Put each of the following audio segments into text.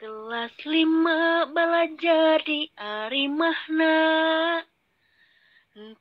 Kelas lima belajar di Arimahna.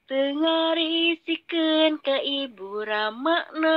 Tengarisikeun ke ibu ramakna.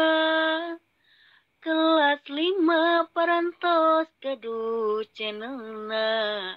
Kelas lima parantos kedu channelna.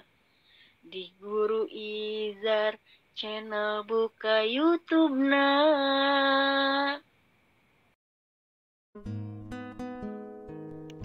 Di Guru Izar channel buka YouTube-na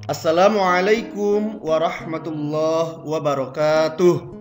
Assalamualaikum warahmatullahi wabarakatuh.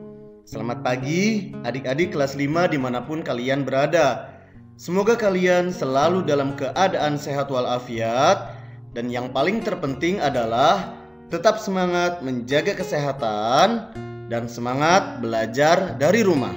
Selamat pagi adik-adik kelas 5 di mana pun kalian berada. Semoga kalian selalu dalam keadaan sehat walafiat. Dan yang paling terpenting adalah Tetap semangat menjaga kesehatan Dan semangat belajar dari rumah.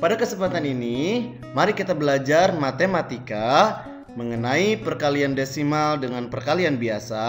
Pada kesempatan ini Mari kita belajar matematika Mengenai perkalian desimal dengan perkalian biasa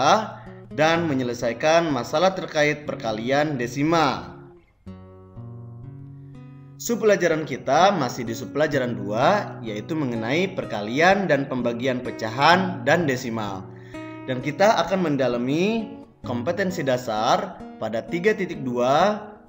dan menyelesaikan masalah terkait perkalian desimal. Sub pelajaran kita masih di sub pelajaran 2 yaitu mengenai perkalian dan pembagian pecahan dan desimal. Dan kita akan mendalami kompetensi dasar pada 3.2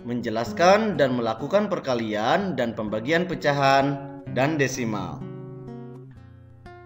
menjelaskan dan melakukan perkalian dan pembagian pecahan dan desimal.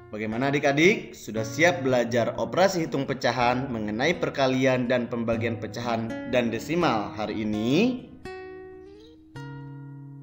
Bagaimana adik-adik? Sudah siap belajar operasi hitung pecahan mengenai perkalian dan pembagian pecahan dan desimal hari ini?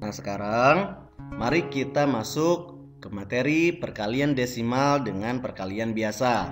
Nah, sekarang mari kita masuk ke materi perkalian desimal dengan perkalian biasa.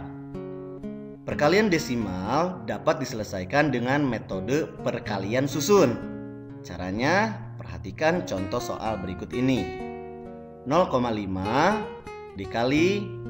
Perkalian desimal dapat diselesaikan dengan metode perkalian susun. Caranya, perhatikan contoh soal berikut ini. 0,5 dikali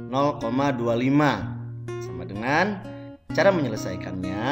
0,25 sama dengan cara menyelesaikannya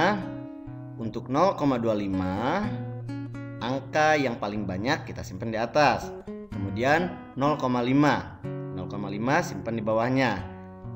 untuk 0,25 angka yang paling banyak kita simpan di atas. Kemudian 0,5 0,5 simpan di bawahnya.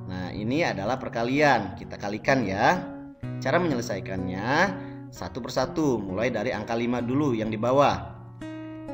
Nah ini adalah perkalian. Kita kalikan ya. Cara menyelesaikannya satu persatu. Mulai dari angka 5 dulu yang di bawah.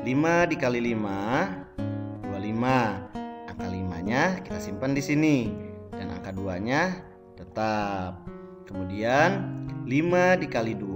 5 dikali 5 25 angka 5-nya kita simpan di sini dan angka 2-nya tetap. Kemudian 5 dikali 2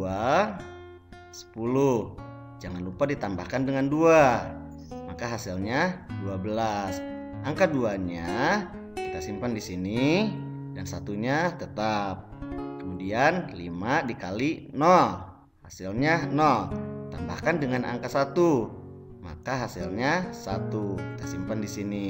10. Jangan lupa ditambahkan dengan 2. Maka hasilnya 12. Angka 2-nya kita simpan di sini dan satunya tetap. Kemudian 5 dikali 0. Hasilnya 0. Tambahkan dengan angka 1 maka hasilnya 1 kita simpan di sini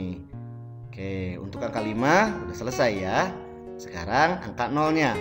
Oke, untuk angka 5 udah selesai ya. Sekarang angka nolnya.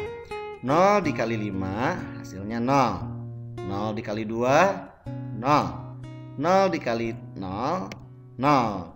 0 dikali 5 hasilnya 0. 0 dikali 2 0. 0 dikali 0 0.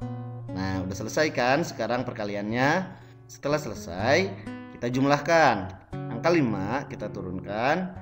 Nah, udah selesai kan sekarang perkaliannya? Setelah selesai, kita jumlahkan. Angka 5 kita turunkan.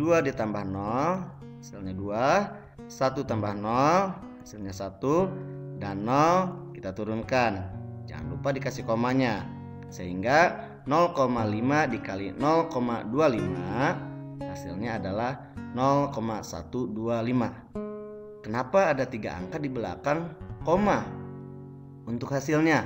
2 ditambah 0 hasilnya 2. 1 tambah 0 hasilnya 1 dan 0 kita turunkan Jangan lupa dikasih komanya. Sehingga 0,5 dikali 0,25 hasilnya adalah 0,125. Kenapa ada tiga angka di belakang koma? Untuk hasilnya,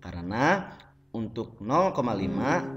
karena untuk 0,5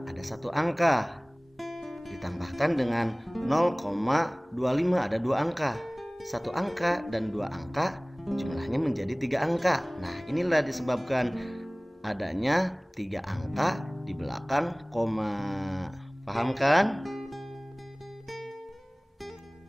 ada satu angka ditambahkan dengan 0,25 ada dua angka satu angka dan dua angka jumlahnya menjadi tiga angka nah inilah disebabkan adanya tiga angka di belakang koma. Paham kan?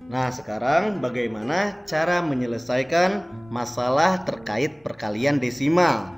Nah, sekarang bagaimana cara menyelesaikan masalah terkait perkalian desimal?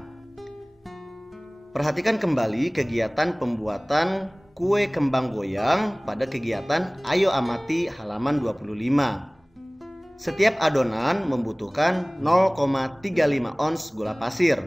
Perhatikan kembali kegiatan pembuatan kue kembang goyang pada kegiatan Ayo Amati halaman 25. Setiap adonan membutuhkan 0,35 ons gula pasir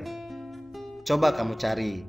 Coba kamu cari.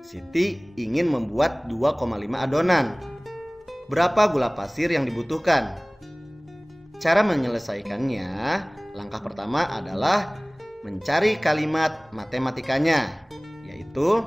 Siti ingin membuat 2,5 adonan. Berapa gula pasir yang dibutuhkan? Cara menyelesaikannya, langkah pertama adalah mencari kalimat matematikanya, yaitu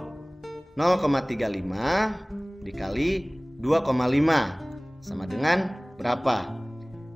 0,35 dikali 2,5 sama dengan berapa?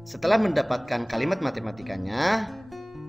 Setelah mendapatkan kalimat matematikanya,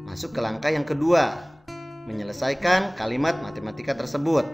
masuk ke langkah yang kedua, menyelesaikan kalimat matematika tersebut.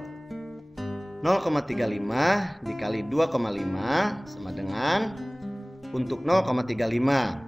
0,35 dikali 2,5 sama dengan untuk 0,35.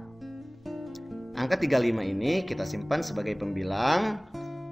angka 35 ini kita simpan sebagai pembilang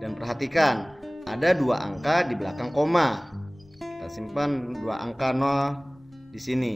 dan perhatikan ada dua angka di belakang koma. Kita simpan dua angka 0 di sini.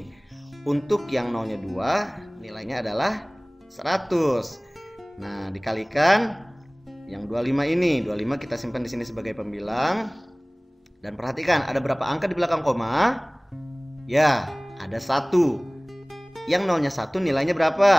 Untuk yang nolnya 2 nilainya adalah 100. Nah, dikalikan yang 25 ini. 25 kita simpan di sini sebagai pembilang. Dan perhatikan ada berapa angka di belakang koma? Ya, ada satu. Yang nolnya satu nilainya berapa?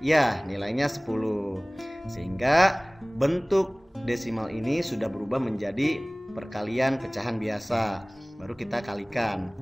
Ya, nilainya 10. Sehingga bentuk desimal ini sudah berubah menjadi perkalian pecahan biasa. Baru kita kalikan.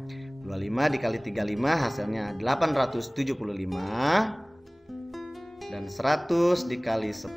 25 dikali 35 hasilnya 875 dan 100 dikali 10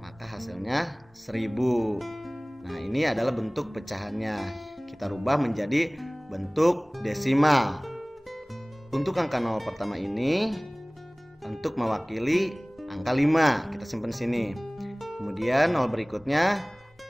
maka hasilnya 1000 nah ini adalah bentuk pecahannya. Kita rubah menjadi bentuk desimal. Untuk angka 0 pertama ini untuk mewakili angka 5 kita simpan sini. Kemudian 0 berikutnya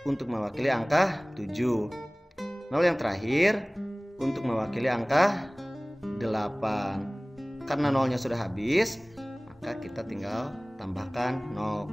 untuk mewakili angka 7 0 yang terakhir untuk mewakili angka 8 karena nolnya sudah habis maka kita tinggal tambahkan 0,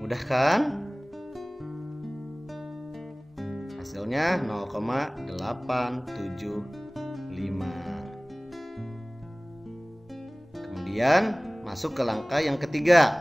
mudah kan? Hasilnya 0,875 kemudian masuk ke langkah yang ketiga.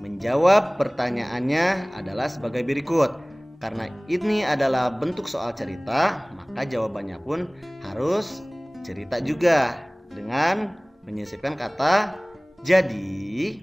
Menjawab pertanyaannya adalah sebagai berikut. Karena ini adalah bentuk soal cerita, maka jawabannya pun harus cerita juga dengan menyisipkan kata jadi.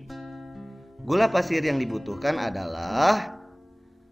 Gula pasir yang dibutuhkan adalah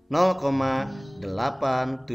0,875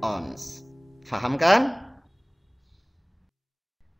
ons. Paham kan?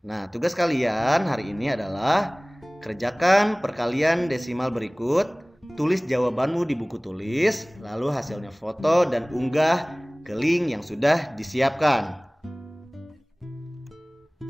Nah, tugas kalian hari ini adalah kerjakan perkalian desimal berikut Tulis jawabanmu di buku tulis, lalu hasilnya foto dan unggah ke link yang sudah disiapkan.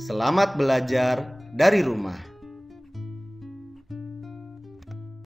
Selamat belajar dari rumah.